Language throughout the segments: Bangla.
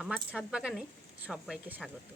আমার ছাদ বাগানে সবাইকে স্বাগত।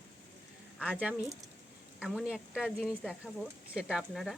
আজ আমি এমনই একটা জিনিস দেখাবো, সেটা আপনারা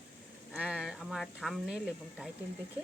আমার থামনেল এবং টাইটেল দেখে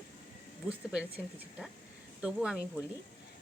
বুঝতে পেরেছেন কিছুটা। তবু আমি বলি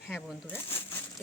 হ্যাঁ বন্ধুরা,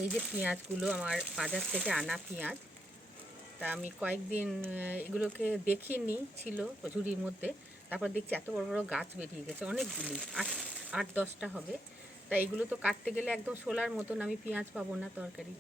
এই যে পেঁয়াজগুলো, আমার বাজার থেকে আনা পেঁয়াজ, তা আমি কয়েকদিন এগুলোকে দেখিনি, ছিল ঝুড়ির মধ্যে, তারপর দেখছি এত বড় বড় গাছ বেরিয়ে গেছে, অনেকগুলি, আট আট, দশটা হবে। তা এগুলো তো কাটতে গেলে একদম সোলার মতন আমি পেঁয়াজ পাবো না তরকারি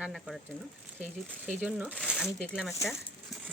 রান্না করার জন্য। সেই সেই জন্য আমি দেখলাম একটা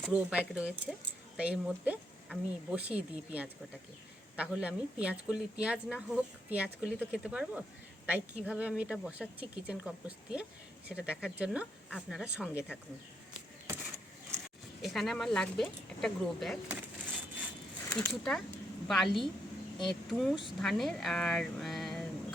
গ্রো ব্যাগ রয়েছে। তা এর মধ্যে আমি বসিয়ে দিই পেঁয়াজ কটাকে। তাহলে আমি পেঁয়াজ কলি পেঁয়াজ না হোক, পেঁয়াজ কলি তো খেতে পারব। তাই কীভাবে আমি এটা বসাচ্ছি কিচেন কম্পোস্ট দিয়ে, সেটা দেখার জন্য আপনারা সঙ্গে থাকুন। এখানে আমার লাগবে একটা গ্রো ব্যাগ কিছুটা বালি তুষ, ধানের আর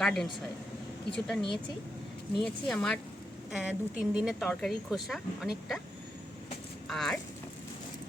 গার্ডেন সয়েল কিছুটা নিয়েছি। নিয়েছি আমার দু তিন দিনের তরকারি খোসা অনেকটা। আর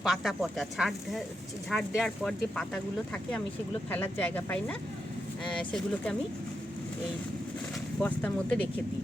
পাতা পচা দে- ঝাড় দেওয়ার পর যে পাতাগুলো থাকে, আমি সেগুলো ফেলার জায়গা পাই না। সেগুলোকে আমি এই বস্তার মধ্যে রেখে দিই।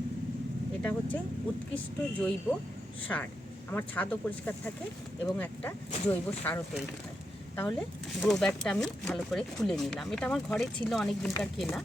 এটা হচ্ছে উৎকৃষ্ট জৈব সার। আমার ছাদও পরিষ্কার থাকে এবং একটা জৈব সারও তৈরি হয়। তাহলে গ্রো ব্যাগটা আমি ভালো করে খুলে নিলাম। এটা আমার ঘরে ছিল অনেক দিনকার কেনা।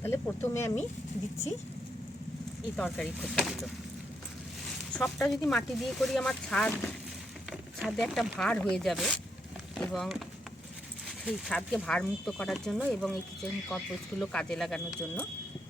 তাহলে প্রথমে আমি দিচ্ছি এই তরকারি খোসাগুলো। সবটা যদি মাটি দিয়ে করি, আমার ছাদ, ছাদে একটা ভার হয়ে যাবে এবং সেই ছাদকে ভারমুক্ত করার জন্য এবং এই কিচেন কম্পোস্টগুলো কাজে লাগানোর জন্য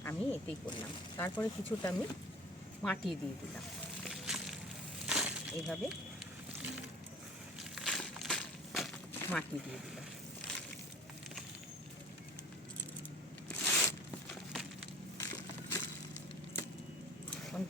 আমি এতেই করলাম। তারপরে কিছুটা আমি মাটি দিয়ে দিলাম। এইভাবে মাটি দিয়ে দিলাম।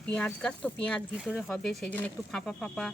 পেঁয়াজ গাছ তো পেঁয়াজ ভিতরে হবে সেই জন্য একটু ফাঁপা ফাঁপা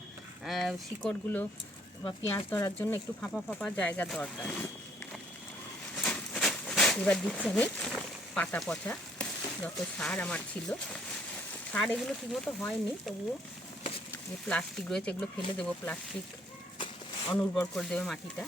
শিকড়গুলো বা পেঁয়াজ ধরার জন্য একটু ফাঁপা ফাঁপা জায়গা দরকার। এবার দিচ্ছি আমি পাতা পচা, যত সার আমার ছিল। সার এগুলো ঠিকমতো হয়নি, তবুও যে প্লাস্টিক রয়েছে এগুলো ফেলে দেবো, প্লাস্টিক অনুর্বর করে দেবে মাটিটা।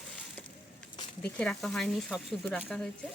দেখে রাখা হয়নি, সব শুধু রাখা হয়েছে।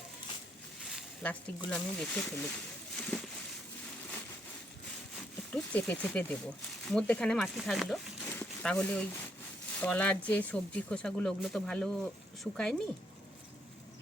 প্লাস্টিকগুলো আমি দেখে ফেলে দিই একটু চেপে চেপে দেবো। মধ্যেখানে মাটি থাকল। তাহলে ওই তলার যে সবজি খোসাগুলো, ওগুলো তো ভালো শুকায়নি?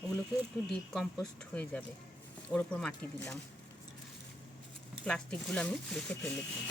ওগুলোকে একটু ডিপ কম্পোস্ট হয়ে যাবে। ওর ওপর মাটি দিলাম। প্লাস্টিকগুলো আমি রেখে ফেলে দিই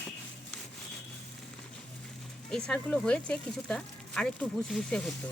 এই সারগুলো হয়েছে কিছুটা, আর একটু ভুসভুসে হতো।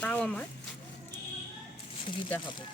তাও আমার সুবিধা হবে।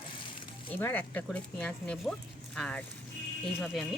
এবার একটা করে পেঁয়াজ নেব, আর এইভাবে আমি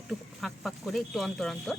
একটু ফাঁক ফাঁক করে একটু অন্তর অন্তর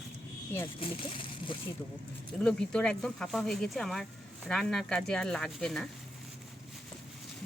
পেঁয়াজগুলিকে বসিয়ে দেবো। এগুলো ভিতরে একদম ফাঁপা হয়ে গেছে, আমার রান্নার কাজে আর লাগবে না।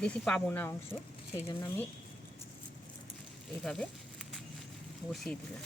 বেশি পাবো না অংশ, সেই জন্য আমি এইভাবে বসিয়ে দিলাম।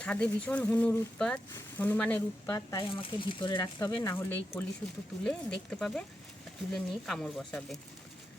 ছাদে ভীষণ হনুর উৎপাত, হনুমানের উৎপাত, তাই আমাকে ভিতরে রাখতে হবে, না হলে এই কলি শুদ্ধ তুলে দেখতে পাবে, তুলে নিয়ে কামড় বসাবে।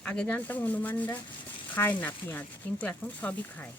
আগে জানতাম হনুমানরা খায় না পেঁয়াজ, কিন্তু এখন সবই খায়।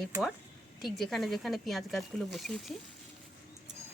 এরপর ঠিক যেখানে যেখানে পেঁয়াজ গাছগুলো বসিয়েছি,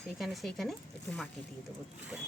সেইখানে সেইখানে একটু মাটি দিয়ে দেবো করে।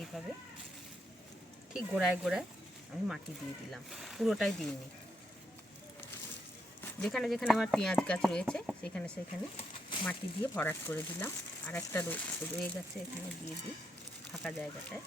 এইভাবে ঠিক গোড়ায় গোড়ায় আমি মাটি দিয়ে দিলাম, পুরোটাই দিইনি যেখানে যেখানে আমার পেঁয়াজ গাছ রয়েছে, সেখানে সেখানে মাটি দিয়ে ভরাট করে দিলাম। আর একটা রয়ে গেছে এখানে দিয়ে দিই ফাঁকা জায়গাটায়।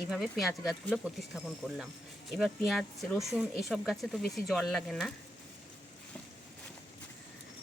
এইভাবে পেঁয়াজ গাছগুলো প্রতিস্থাপন করলাম। এবার পেঁয়াজ, রসুন এসব গাছে তো বেশি জল লাগে না।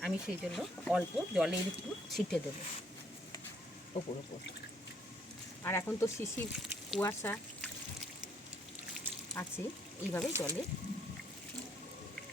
আমি সেই জন্য অল্প জলের একটু ছিটে দেবো ওপর ওপর। আর এখন তো শিশির কুয়াশা আছে, এইভাবে জলে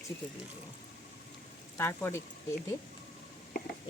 ছিটে দিয়ে দেবো। তারপরে এদের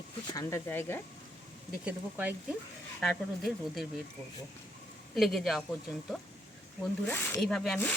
একটু ঠান্ডা জায়গায় রেখে দেবো কয়েকদিন, তারপর ওদের রোদের বের করব। লেগে যাওয়া পর্যন্ত। বন্ধুরা, এইভাবে আমি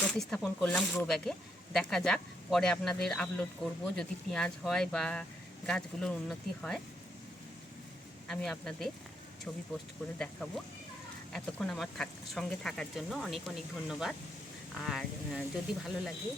প্রতিস্থাপন করলাম গ্রো ব্যাগে দেখা যাক, পরে আপনাদের আপলোড করব। যদি পেঁয়াজ হয় বা গাছগুলোর উন্নতি হয়, আমি আপনাদের ছবি পোস্ট করে দেখাবো। এতক্ষণ আমার থাক, সঙ্গে থাকার জন্য অনেক অনেক ধন্যবাদ। আর যদি ভালো লাগে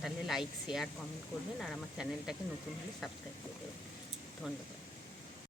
তাহলে লাইক শেয়ার কমেন্ট করবেন আর আমার চ্যানেলটাকে নতুন হলে সাবস্ক্রাইব করে দেবেন। ধন্যবাদ।